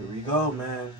Here we go, man.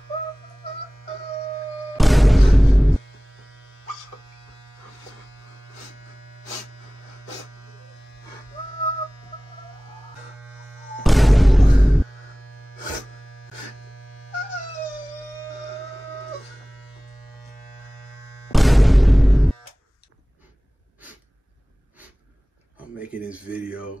Making this video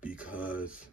because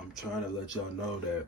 I'm trying to let y'all know that,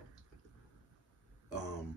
um,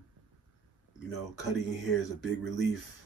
you know, cutting your hair is a big relief,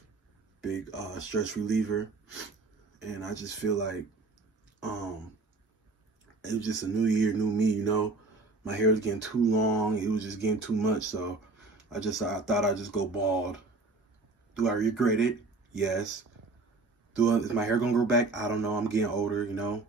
big uh, stress reliever. And I just feel like um, it was just a new year, new me, you know. My hair was getting too long. It was just getting too much. So I just, I thought I'd just go bald. Do I regret it? Yes. Do I, is my hair gonna grow back? I don't know. I'm getting older, you know.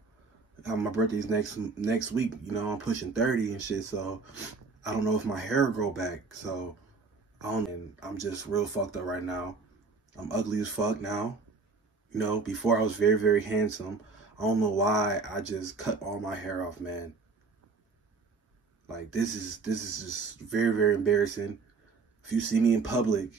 Uh, my birthday's next next week. You know, I'm pushing 30 and shit. So I don't know if my hair will grow back. So I don't. And I'm just real fucked up right now. I'm ugly as fuck now. You know, before I was very very handsome. I don't know why I just cut all my hair off, man. Like this is this is just very very embarrassing. If you see me in public,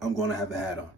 I'm gonna have a hat on.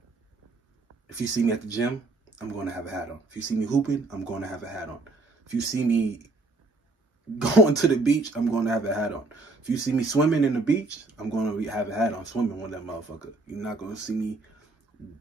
If you see me at the gym, I'm going to have a hat on. If you see me hooping, I'm going to have a hat on. If you see me going to the beach, I'm going to have a hat on. If you see me swimming in the beach, I'm going to have a hat on swimming with that motherfucker. You're not going to see me,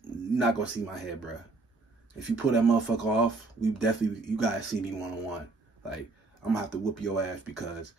not going to see my head, bruh. If you pull that motherfucker off, we definitely, you guys see me one-on-one. Like, I'm going to have to whoop your ass because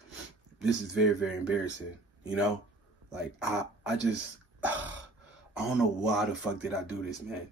this is very, very embarrassing, you know? Like, I, I just, I don't know why the fuck did I do this, man.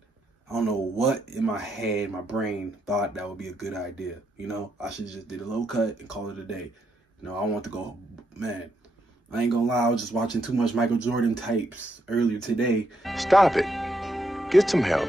I don't know what in my head, my brain thought that would be a good idea. You know, I should just did a low cut and call it a day. You know, I want to go, man. I ain't gonna lie, I was just watching too much Michael Jordan types earlier today. Stop it. Get some help.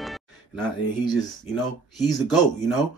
And, I, and he just, you know, he's the GOAT, you know?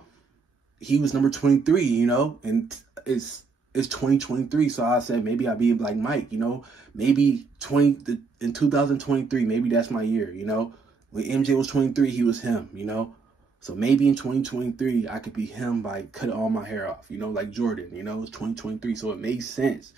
He was number 23, you know? And it's it's 2023, so I said maybe I'll be like Mike, you know? Maybe 20 in 2023, maybe that's my year, you know? When MJ was 23, he was him, you know? So maybe in 2023, I could be him by cutting all my hair off, you know, like Jordan, you know, it's 2023, so it made sense.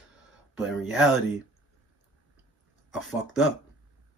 But in reality, I fucked up.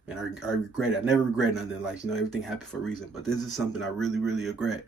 And I, I regret it. I never regret nothing. Like, you know, everything happened for a reason. But this is something I really, really regret.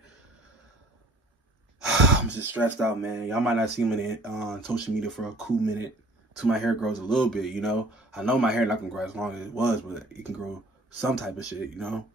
I'm just stressed out, man. Y'all might not see me on uh, social media for a cool minute till my hair grows a little bit, you know? I know my hair not gonna grow as long as it was, but it can grow some type of shit, you know?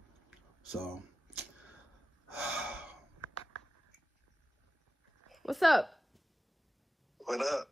So. What's up? What up?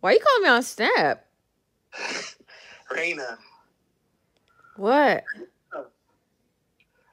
Why you calling me on Snap? Raina, What?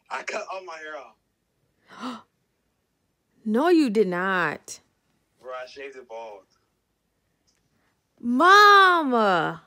I cut all my hair off. No, you did not. Bro, I shaved it bald. Mama.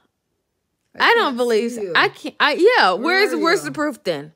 I, don't believe see you. I can't I yeah, Where where's where's the proof then?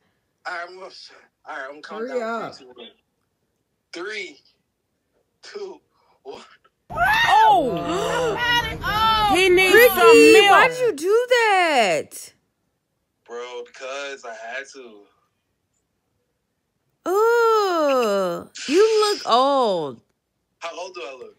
All right, I'm gonna, all right, I'm gonna Hurry down. up. Three, two, one. Three, two, one. He oh, needs Ricky, why'd you do that? Bro, because I had to. Oh, You look old. How old do I look?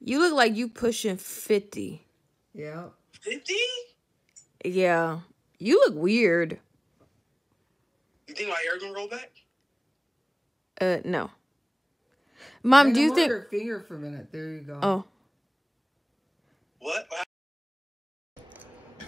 You look like you pushing 50. Yeah. 50? Yeah. You look weird. You think my hair gonna grow back? Uh no. Mom, Wait, do you think your finger for a minute? There you go. Oh. What?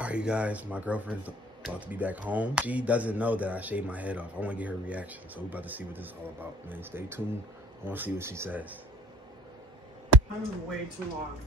All right, you guys, my girlfriend's about to be back home. She doesn't know that I shaved my head off. I want to get her reaction. So we're about to see what this is all about, man. Stay tuned. I want to see what she says. I'm way too long.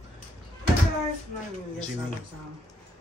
Hey guys, I'm not even gonna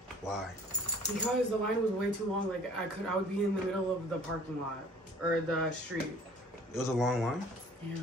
get What you mean? started now. Why? Because the line was way too long. Like I could, I would be in the middle of the parking lot or the street. It was a long line? Yeah.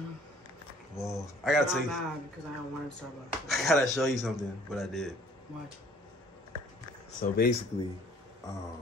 Well, I gotta tell you, mad because I don't want to Starbucks. I gotta show you something. What I did. What? So basically, um,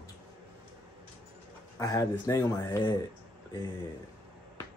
I had this thing on my head, and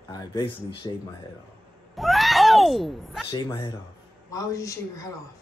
I basically shaved my head off. Oh! I shaved my head off. Why would you shave your head off?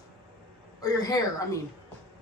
Or your hair? I mean,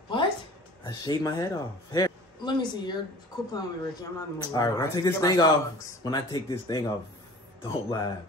what? I shaved my head off. Hair. Let me see. You're quit playing with Ricky. I'm not in the mood. All right, when I take this get thing off, when I take this thing off, don't laugh.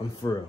I'm for real.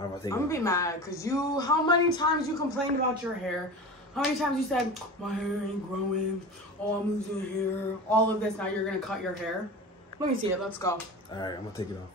I'm gonna take I'm gonna be mad because you. How many times you complained about your hair? How many times you said my hair ain't growing? Oh, I'm losing hair. All of this. Now you're gonna cut your hair. Let me see it. Let's go. All right, I'm gonna take it off.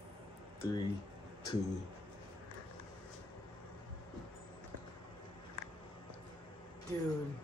Three, two. Dude.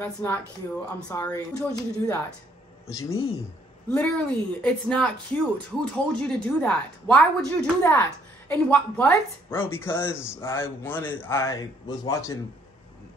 That's not cute. I'm sorry. Who told you to do that? What you mean, Literally, it's not cute. Who told you to do that? Why would you do that? And what? What? bro? Because I wanted. I was watching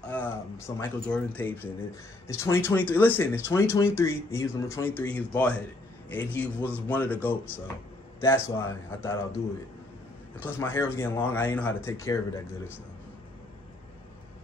um, some Michael Jordan tapes, and it, it's 2023. Listen, it's 2023, and he was number 23. He was bald headed, and he was one of the goats. So that's why I thought I'll do it. And plus, my hair was getting long. I didn't know how to take care of it that good and stuff.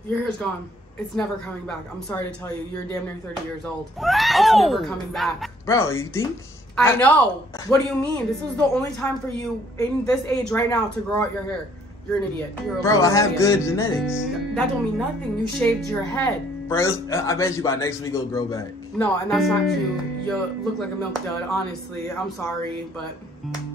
Your hair's gone. It's never coming back. I'm sorry to tell you. You're damn near 30 years old. It's never coming back. Bro, you think? I know. What do you mean? This is the only time for you in this age right now to grow out your hair. You're an idiot. You're a Bro, I have idiot. good genetics. That don't mean nothing. You shaved your head. Bro, I bet you by next week it'll grow back. No, and that's not cute. You look like a milk dud. Honestly, I'm sorry, but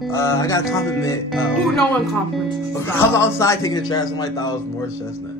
Uh, I got a compliment. Ooh, Uh, no one complimented you. I was outside taking a trash. Somebody thought I was Morris Chestnut.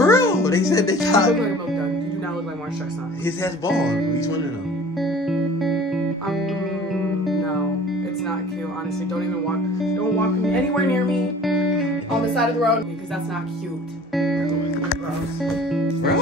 For real, they said they You look like a milk dud. You do not look like Mark Chestnut. his head's bald. He's one of them. Um, no, it's not cute. Honestly, don't even walk. Don't walk anywhere near me on the side of the road because that's not cute. Bro,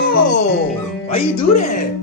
why you do that?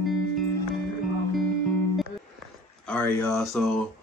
All right, y'all. So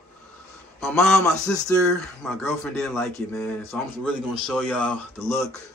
my mom, my sister, my girlfriend didn't like it, man. So I'm really gonna show y'all the look.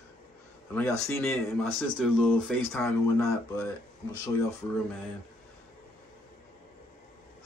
I know y'all seen it, in my sister's little FaceTime and whatnot, but I'm gonna show y'all for real, man.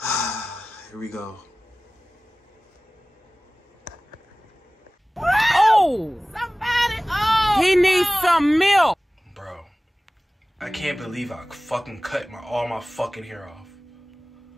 Here we go. Oh! Somebody! Oh! He needs some milk! Bro, I can't believe I fucking cut my all my fucking hair off.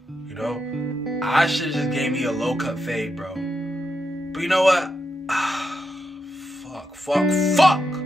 You know, I should have just gave me a low cut fade, bro. But you know what? fuck, fuck, fuck,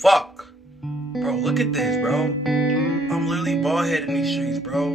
fuck, bro. Look at this, bro. I'm literally bald headed in these streets, bro.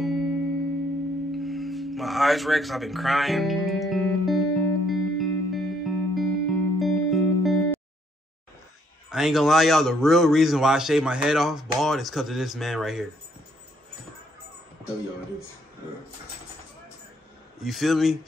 My eyes red 'cause I've been crying. I ain't gonna lie, y'all. The real reason why I shaved my head off bald is because of this man right here. Tell y'all this. You feel me?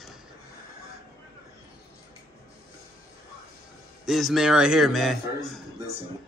This man right here, man. First, listen.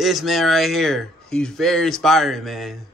This man right here. He's very inspiring, man.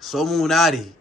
Solluminati.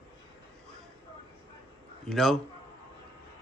You know?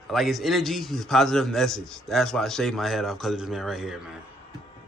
I like his energy, his positive message. That's why I shaved my head off because of this man right here, man.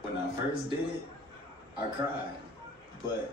When I first did it, I cried. But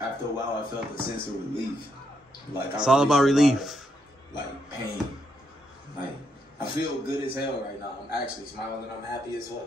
after a while, I felt a sense of relief. Like I It's all about released a lot relief. of, Like pain. Like I feel good as hell right now. I'm actually smiling. And I'm happy as fuck.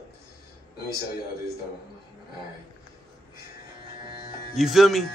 Let me show y'all this though. All right. You feel me?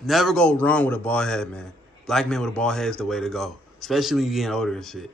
Never go wrong with a bald head, man. Black man with a bald head is the way to go, especially when you getting older and shit.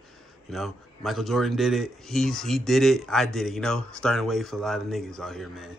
You know, Michael Jordan did it. He's he did it. I did it. You know, starting wait for a lot of niggas out here, man.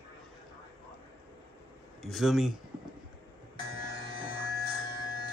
You feel me?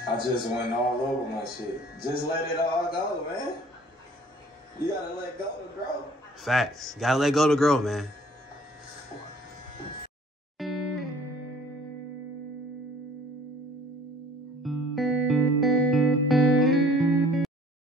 I just went all over my shit. Just let it all go, man. You gotta let go to grow. Facts. Gotta let go to grow, man.